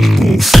move.